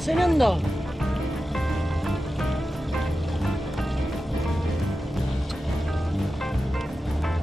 Se n'è andato!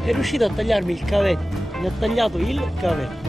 È riuscito a tagliarmi il cavetto. Mi ha tagliato il cavetto.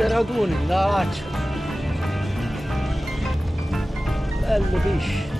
طردوني نارات نعم. قال بيش.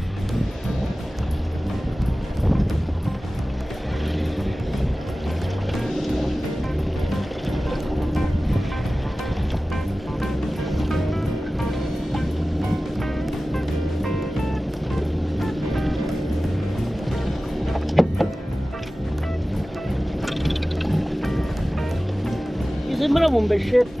Sembrava un pescetto.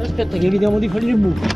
Aspetta che vediamo di fargli il buco.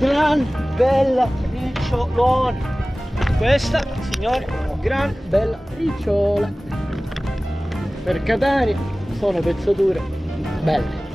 Gran bella ricciolona. Questa, signore, gran bella ricciola. Per Catania sono pezzature belle.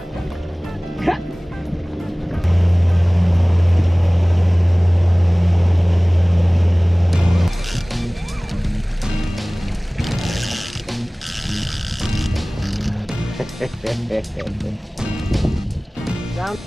Gran-